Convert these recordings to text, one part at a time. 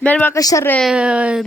Merhaba arkadaşlar. Eee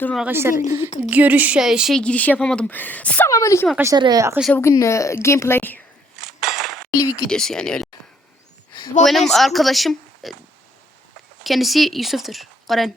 durun arkadaşlar. Görüş şey, şey giriş yapamadım. Selamünaleyküm arkadaşlar. Eee, arkadaşlar bugün eee, gameplay Livik videosu yani öyle. Bu benim arkadaşım. Kendisi Yusuf'tur. Karen.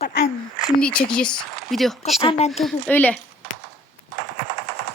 Kur'an. Şimdi çekeceğiz video işte. Kur'an ben topu. Öyle.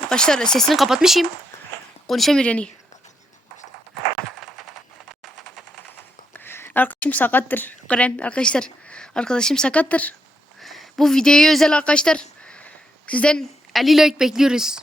Arkadaşlar sesini kapatmışım. Konuşamıyor yani. Arkadaşım sakattır. Karen arkadaşlar. Arkadaşım sakattır. Bu videoya özel arkadaşlar. Sizden 50 like bekliyoruz.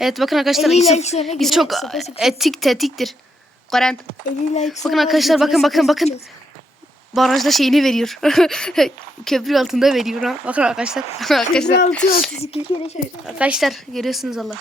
Evet bakın arkadaşlar 50 like Yusuf, güzel çok etik tetiktir. Karen 50 like Bakın arkadaşlar, bakın, bakın, bakın. barajda şeyini veriyor. Köprü altında veriyor ha. Bakın arkadaşlar. arkadaşlar. 26 32 kere şaka. Arkadaşlar görüyorsunuz Allah.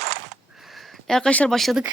E arkadaşlar başladık.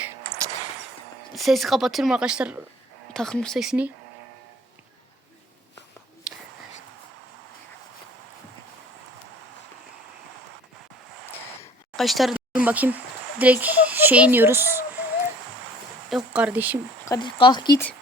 Sesi kapatıyorum arkadaşlar. Takım sesini. Arkadaşlar bakayım. Direkt şey iniyoruz. Yok kardeşim. Kardeş kalk git.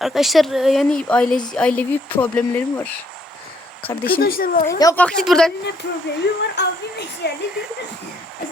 Arkadaşlar e, yani aile, ailevi problemlerim var. Kardeşim. Arkadaşlar. Ya kalk git buradan. Ne problemi var? Abim eşyalı.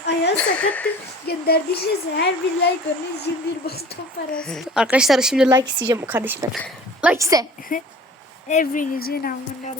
Ayağı sakattır. Gönderdiğiniz her bir like onun için bir boston parası. Arkadaşlar şimdi like isteyeceğim kardeşimden. Like iste. Evrenizin amına.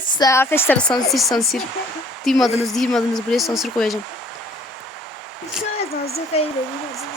Ses! Arkadaşlar sansür sansür. Duymadınız duymadınız buraya sansür koyacağım.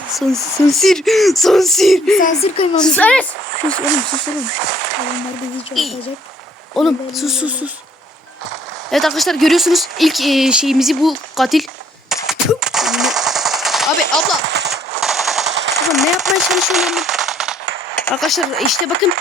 Sansür sansür sansür. Sansür koymamız. Sus. Sus oğlum sus oğlum. Onlar bizi çok yapacak. Oğlum sus sus sus. Evet arkadaşlar görüyorsunuz ilk e, şeyimizi bu katil. Abi abla. Abla ne yapmaya çalışıyorsun lan? Arkadaşlar işte bakın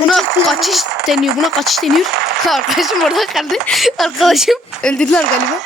buna kaçış deniyor. Buna kaçış deniyor. Arkadaşım orada kaldı. Arkadaşım öldürdüler galiba.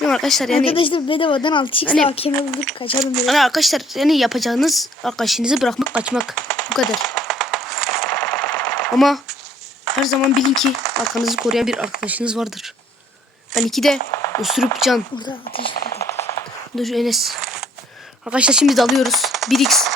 Değil arkadaşlar yani Arkadaşlar bedavadan 6x Hani- AKM bulduk kaçalım dedi. yani arkadaşlar yani yapacağınız arkadaşınızı bırakmak kaçmak bu kadar. Ama her zaman bilin ki arkanızı koruyan bir arkadaşınız vardır. Ben iki de usurup can. Burada ateş. Dur Enes. Arkadaşlar şimdi dalıyoruz. 1x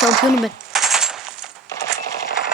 şampiyonum ben.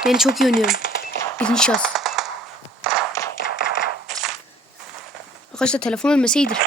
Beni çok iyi oynuyorum. Birinci şans. Arkadaşlar telefon ölmese iyidir.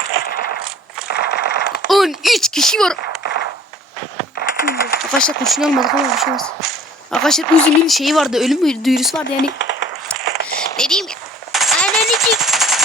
13 kişi var. Arkadaşlar kurşun almadık ama bir şey. Arkadaşlar Uzi'nin şeyi vardı. Ölüm duyurusu vardı yani. Ne diyeyim.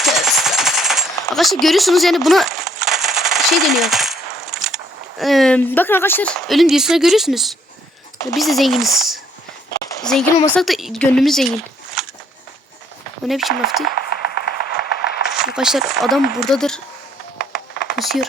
Tövbe estağfurullah. Arkadaşlar görüyorsunuz yani buna şey deniyor. Ee, bakın arkadaşlar ölüm duyurusunu görüyorsunuz. Biz de zenginiz. Zengin olmasak da gönlümüz zengin. O ne biçim laftı? Arkadaşlar adam buradadır. Kusuyor.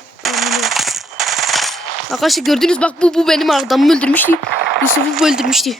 Arkadaşlar gördünüz bak bu bu benim adamımı öldürmüştü. Yusuf'u öldürmüştü.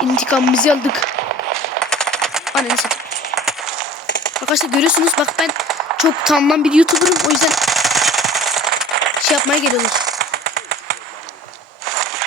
İntikamımızı aldık. Ananı satayım. Arkadaşlar görüyorsunuz bak ben çok tanınan bir YouTuber'ım o yüzden şey yapmaya geliyorlar.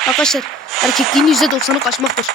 Arkadaşlar erkekliğin yüzde doksanı kaçmaktır.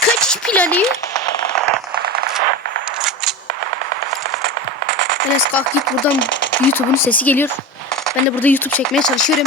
Kaçış planı? Enes kalk git buradan YouTube'un sesi geliyor. Ben de burada YouTube çekmeye çalışıyorum.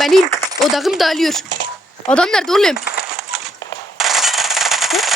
Benim odağım dağılıyor. Adam nerede oğlum?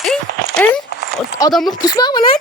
E, e, e? Adamlık pusmak mı lan?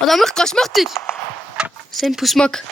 Adamlık kaçmaktır. Sen pusmak.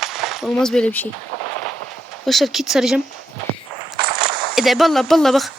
Olmaz böyle bir şey. Arkadaşlar kit saracağım. E de balla balla bak.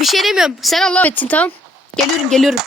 Bir şey demiyorum. Sen Allah ettin tamam. Geliyorum geliyorum.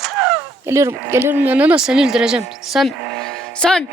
Geliyorum geliyorum yanına seni öldüreceğim. Sen sen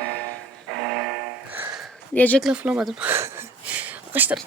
diyecek laf bulamadım. Arkadaşlar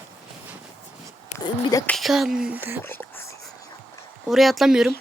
bir dakika oraya atlamıyorum.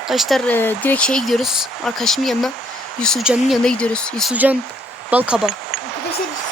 Arkadaşlar e, direkt şeye gidiyoruz. Arkadaşımın yanına. Yusufcan'ın yanına gidiyoruz. Yusufcan Balkaba. Arkadaşlar şimdi 15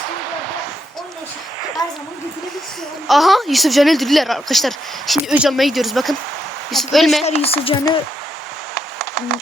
her zaman götürebilirsiniz. Aha Yusufcan'ı öldürdüler arkadaşlar. Şimdi öc almaya gidiyoruz bakın. Yusuf ölme. Arkadaşlar Yusufcan'ı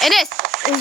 Enes. öz,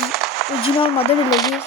öleceğiz.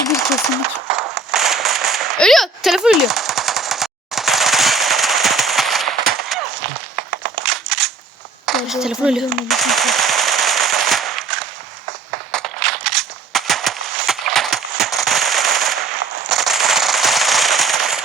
Bu bir kesinlik. Ölüyor. Telefon ölüyor. Telefon ölüyor.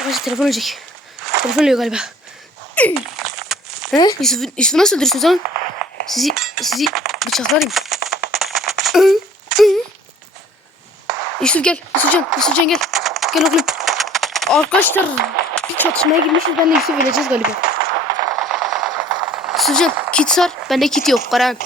Arkadaşlar telefon ölecek. Telefon ölüyor galiba. He? Yusuf, Yusuf'u nasıl öldürürsünüz oğlum? Sizi, sizi bıçaklarım. Yusuf gel. Yusufcan. Yusufcan gel. Gel oğlum. Arkadaşlar bir çatışmaya girmişiz. Ben de Yusuf öleceğiz galiba. Yusufcan kit sar. Bende kit yok. Karan.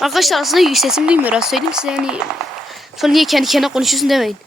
Arkadaşlar aslında sesimi duymuyor. Az söyleyeyim size yani. Sonra niye kendi kendine konuşuyorsun demeyin.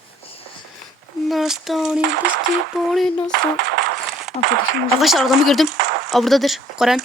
Arkadaşlar adamı gördüm. Aa buradadır. Koran.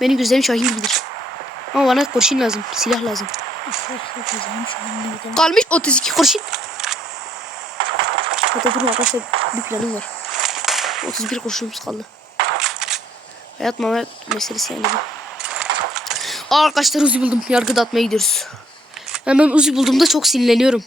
Benim gözlerim şahin gibidir. Ama bana kurşun lazım. Silah lazım. Kalmış 32 kurşun. Hatta durun arkadaşlar bir planım var. 31 kurşunumuz kaldı. Hayat mama meselesi yani arkadaşlar Uzi buldum. Yargı dağıtmaya gidiyoruz. Hemen Uzi bulduğumda çok sinirleniyorum.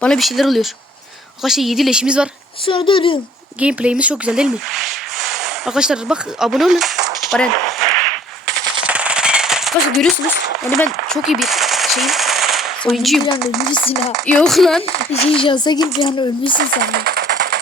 Bana bir şeyler oluyor. Arkadaşlar 7 leşimiz var. Sonra da ölüyorum. Gameplay'imiz çok güzel değil mi? Arkadaşlar bak abone olun. Baren. Arkadaşlar görüyorsunuz. Yani ben çok iyi bir şeyim. Oyuncuyum. Bir an ölmüşsün ha. Yok lan. İşin şansa gir bir an ölmüşsün sen de.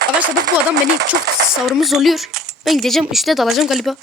Arkadaşlar bak bu adam beni çok savrımı zorluyor. Ben gideceğim üstüne dalacağım galiba.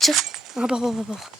Çık. Aha bak bak bak bak.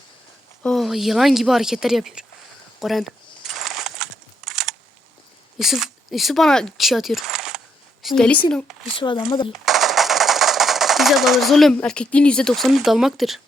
Oh yılan gibi hareketler yapıyor. Koran. Yusuf, Yusuf bana şey atıyor. Siz delisin o. Yusuf adamı da. Biz de dalırız oğlum. Erkekliğin %90'ı dalmaktır.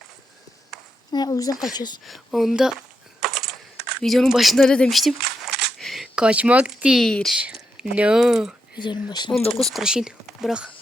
He, o yüzden kaçıyoruz. Onda videonun başında ne demiştim? Kaçmaktır. No. Videonun başına. 19 kuruşun. Bırak.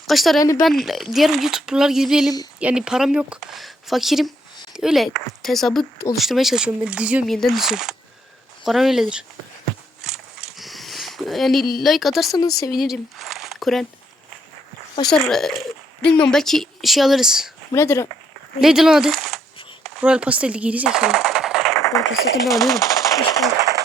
Arkadaşlar yani ben diğer YouTuber'lar gibi değilim. Yani param yok. Fakirim. Öyle hesabı oluşturmaya çalışıyorum. Ben diziyorum yeniden diziyorum. Kur'an öyledir. Yani like atarsanız sevinirim. Kur'an. Arkadaşlar e, bilmiyorum belki şey alırız. Bu nedir? o? Neydi lan adı? Royal Pass değildi geri zekalı. Royal Pass'ı ben alıyorum.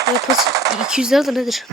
Royal Pass 200 lira da nedir?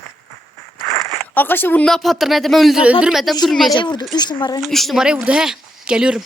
Arkadaşlar bunu ne yapar ne demem öldür, öldürmeden durmayacağım. vurdu. 3 numaranın. 3 numaraya vurdu he. Geliyorum.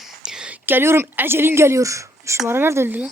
Geliyorum. Ecelin geliyor. 3 numara nerede öldü lan?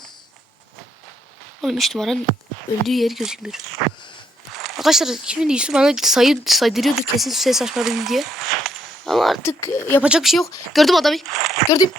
Oğlum 3 numaranın öldüğü yeri gözükmüyor. Arkadaşlar kimin Yusuf bana sayı saydırıyordu kesin ses açmadım diye. Ama artık e, yapacak bir şey yok. Gördüm adamı. Gördüm.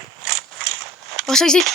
Aşağı gideyim.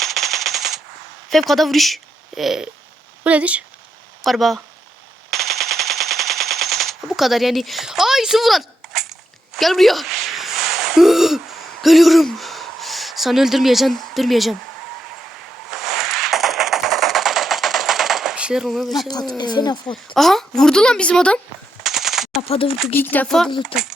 Fevkada vuruş. Ee, bu nedir? Galiba. Bu kadar yani. Aa Yusuf vuran. Gel buraya. Geliyorum. Sana öldürmeyeceğim. Durmayacağım. Bir şeyler olmaya Napat. başladı. Efe nafot. Aha vurdu lan bizim adam. Napada vurdu. İlk defa-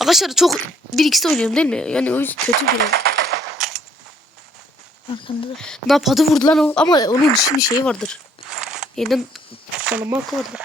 Arkadaşlar çok bir ikisi oynuyorum değil mi? Yani o yüzden kötü bir Arkanda da. Napadı vurdu lan o ama onun şimdi şeyi vardır. Yeniden tanıma hakkı vardır.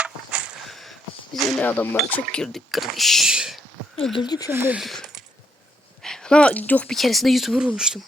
Biz öyle adamlara çok girdik kardeş. Öldürdük şu anda öldük. Ha yok bir keresinde YouTuber vurmuştum.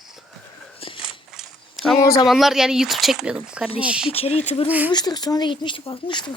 Ama o zamanlar yani YouTube çekmiyordum kardeş. bir kere YouTuber vurmuştuk sonra da gitmiştik bakmıştık.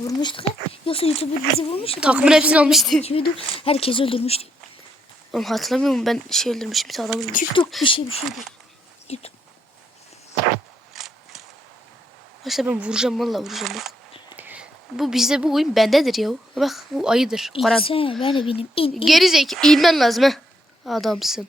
Vurmuştuk. ha. Yoksa YouTuber bizi vurmuştu. Takımın hepsini almıştı. Herkes öldürmüştü. Oğlum hatırlamıyorum ben şey öldürmüşüm bir adam öldürmüşüm. TikTok bir şey bir şeydi. YouTube. Başta ben vuracağım valla vuracağım bak. Bu bizde bu oyun bendedir ya. Bak bu ayıdır. Karan. İnsene ben de benim. İn, in. Geri inmen lazım ha. Adamsın.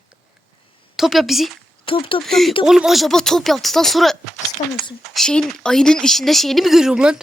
Top yap bizi. Top top top top. Oğlum acaba top yaptıktan sonra Sıkamıyorsun. şeyin ayının içinde şeyini mi görüyorum lan?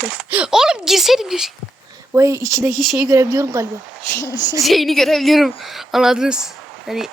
Şey. Oğlum girseydim gir. Vay içindeki şeyi görebiliyorum galiba. şeyini görebiliyorum. Anladınız? Hani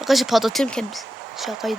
arkadaşlar patlatıyorum kendimizi. Şakaydı.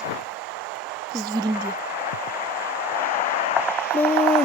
Biz gülüm diye.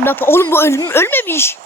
Ne yap- Oğlum bu ölüm ölmemiş.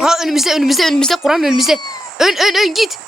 Ha önümüzde önümüzde önümüzde Kur'an önümüzde. Ön ön ön git.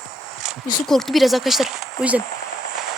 Yusuf korktu biraz arkadaşlar. O yüzden.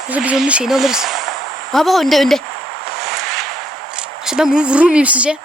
Yoksa biz onun şeyini alırız. Ha bak önde önde. İşte ben bunu vurur muyum sizce?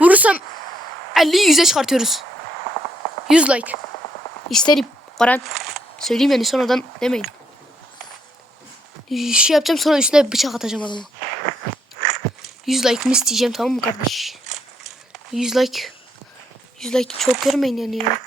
Vurursam 50'yi 100'e çıkartıyoruz. 100 like. İsterim. Karan. Söyleyeyim yani sonradan demeyin. Şey yapacağım sonra üstüne bıçak atacağım adama. 100 like'ımı isteyeceğim tamam mı kardeş? 100 like. 100 like çok görmeyin yani ya.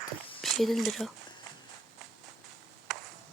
Bir şey değildir ya.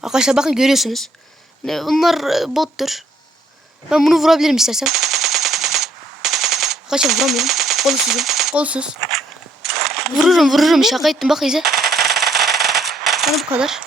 Arkadaşlar bakın görüyorsunuz. Ne, bunlar e, bottur. Ben bunu vurabilirim istersen. Arkadaşlar vuramıyorum. Kolsuzum. Kolsuz. Vururum vururum şaka ettim bak iyice. Yani bu kadar.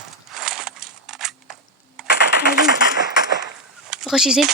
Arkadaşlar izleyin.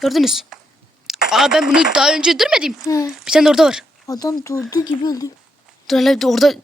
Gördünüz. Aa ben bunu daha önce öldürmedim. He. Bir tane de orada var. Adam durdu gibi öldü. Dur hele orada.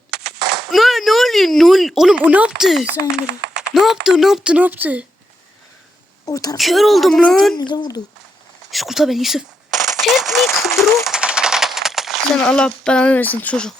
Ne ne oluyor ne oluyor? Oğlum o ne yaptı? Sen gel. Ne yaptı ne yaptı ne yaptı? O Kör oldum lan. vurdu. Şu kurtar beni Yusuf. Help me bro. Sen Allah belanı versin çocuk.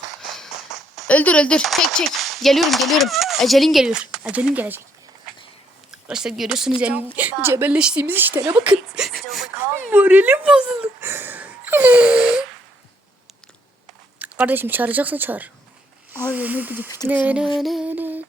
Öldür öldür. Çek çek. Geliyorum geliyorum. Ecelin geliyor. Ecelin gelecek. Arkadaşlar görüyorsunuz yani cebelleştiğimiz işlere bakın. Moralim bozuldu. Kardeşim çağıracaksan çağır. Abi ne gidip Ne ne ne ne.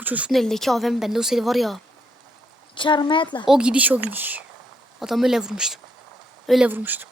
Bu çocuğun elindeki AVM bende olsaydı var ya. Çağırmaya atla. O gidiş o gidiş. Adam öyle vurmuştum. Öyle vurmuştum.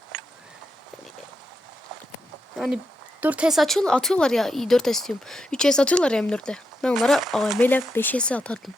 Yani 4 S açıyor, atıyorlar ya. iyi 4 S diyorum. 3 S atıyorlar ya M4'te. Ben onlara AVM ile 5 S atardım.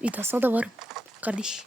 İddiasına da varım. Kardeş.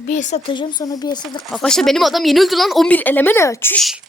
Bir es atacağım sonra bir es de Arkadaşlar benim adam yeni öldü lan. 11 eleme ne? Çüş.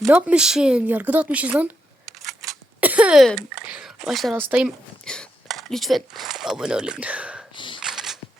Ne yapmışsın? Yargıda atmışız lan. Arkadaşlar hastayım. Lütfen abone olun.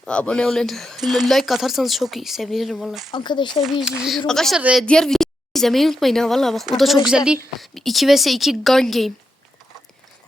Abone olun. Like atarsanız çok iyi. Sevinirim valla. Arkadaşlar bir bir Arkadaşlar e, diğer videoyu izlemeyi unutmayın ha valla bak o da çok Arkadaşlar- güzel değil. 2 vs 2 gun game.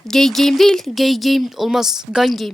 Gay game değil, gay game olmaz. Gun game.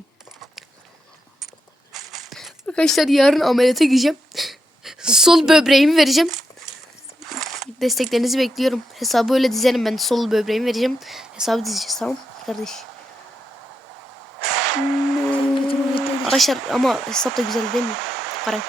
Arkadaşlar yarın ameliyata gireceğim. Sol böbreğimi vereceğim. Desteklerinizi bekliyorum. Hesabı öyle dizerim ben. Sol böbreğimi vereceğim. Hesabı dizeceğiz tamam kardeş. Arkadaşlar ama hesap da güzel değil mi? Karan.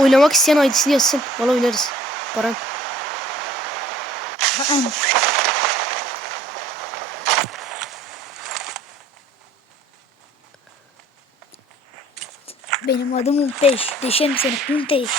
Oynamak isteyen ID'sini yazsın. Valla oynarız. Baran. Benim adım Umpeş. Deşerim seni Umpeş.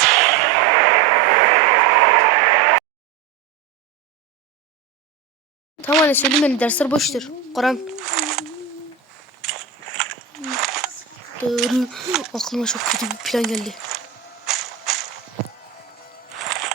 Anne söyleyeyim beni dersler boştur. Kur'an. Aklıma çok kötü bir plan geldi.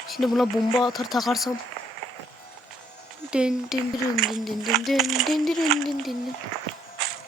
Şimdi buna bomba atar takarsam. Dün.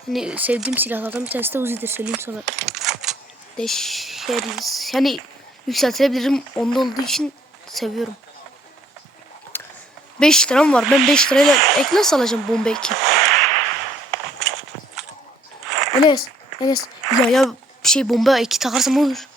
Hani sevdiğim silahlardan bir tanesi de Uzi'dir söyleyeyim sana. Deşeriz. Yani yükseltebilirim. Onda olduğu için seviyorum. 5 liram var. Ben 5 lirayla ek nasıl alacağım bomba eki? Enes. Enes. Ya ya bir şey bomba eki takarsam olur.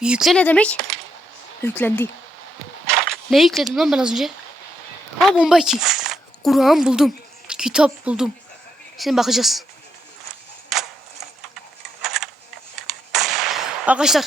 Yükle ne demek? Yüklendi. Ne yükledim lan ben az önce? Ha bomba eki. Kur'an buldum. Kitap buldum. Şimdi bakacağız. Arkadaşlar.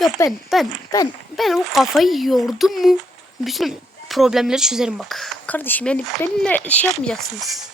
Ya ben ben ben ben o kafayı yordum mu? Bütün problemleri çözerim bak. Kardeşim yani benimle şey yapmayacaksınız.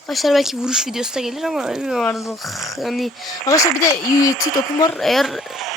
Arkadaşlar belki vuruş videosu da gelir ama bilmiyorum artık. Yani arkadaşlar bir de TikTok'um var. Eğer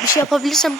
bir şey yapabilirsem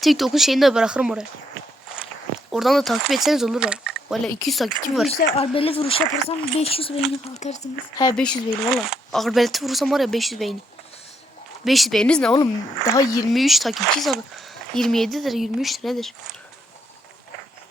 TikTok'un şeyini de bırakırım oraya. Oradan da takip etseniz olur ha. Valla 200 takipçim var. İşte arbele vuruş yaparsam 500 beğeni kalkarsınız. He 500 beğeni valla. Arbeleti vurursam var ya 500 beğeni. 500 beğeniniz ne oğlum? Daha 23 takipçiyiz abi. 27'dir 23 nedir?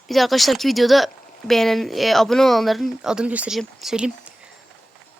Bir de arkadaşlar ki videoda beğenen e, abone olanların adını göstereceğim. Söyleyeyim.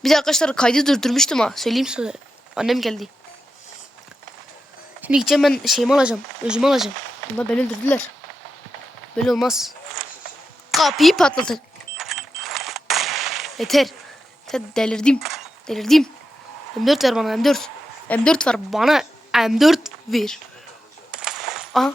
Bir de arkadaşlar kaydı durdurmuştum ha. Söyleyeyim size. Annem geldi. Şimdi gideceğim ben şeyimi alacağım. Özümü alacağım. Ama beni öldürdüler. Böyle olmaz. Kapıyı patlatın. Yeter. Yeter delirdim. Delirdim. M4 ver bana M4. M4 ver bana M4 ver. Aha.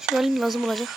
Şunu alayım lazım olacak.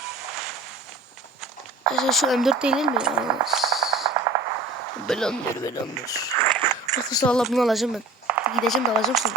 Arkadaşlar şu M4 değil mi? Belandır belandır. Arkadaşlar Allah bunu alacağım ben. Gideceğim de alacağım sonra.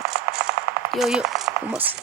Yo yo olmaz.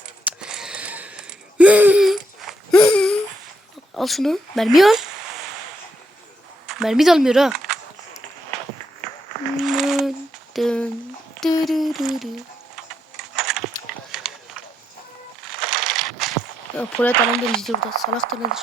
al şunu. Mermi al. Mermi de almıyor ha. Ya Polat Alan da izliyor da salak da nedir?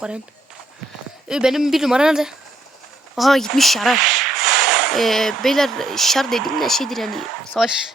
Baran. Ee, benim bir numara nerede? Aha gitmiş şara. Ee, beyler şar dediğim de şeydir yani savaş.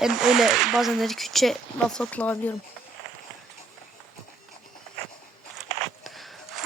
Ben öyle bazenleri Kürtçe lafla kullanabiliyorum.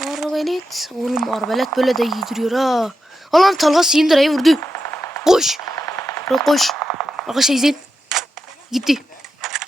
Arbelet. Oğlum arbelet böyle de yediriyor ha. Ulan Talha Sindira'yı vurdu. Koş. Bırak koş. Arkadaşlar izleyin. Gitti.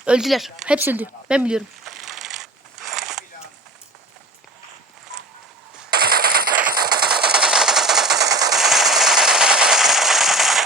Öldüler. Hepsi öldü. Ben biliyorum.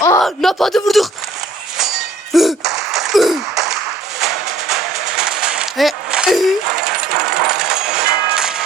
Aa napadı vurduk.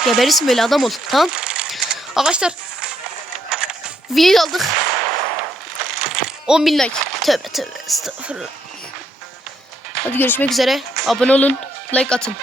Geberirsin böyle adam ol. Tamam. Arkadaşlar. Video aldık. 10 bin like. Tövbe tövbe estağfurullah. Hadi görüşmek üzere. Abone olun. Like atın.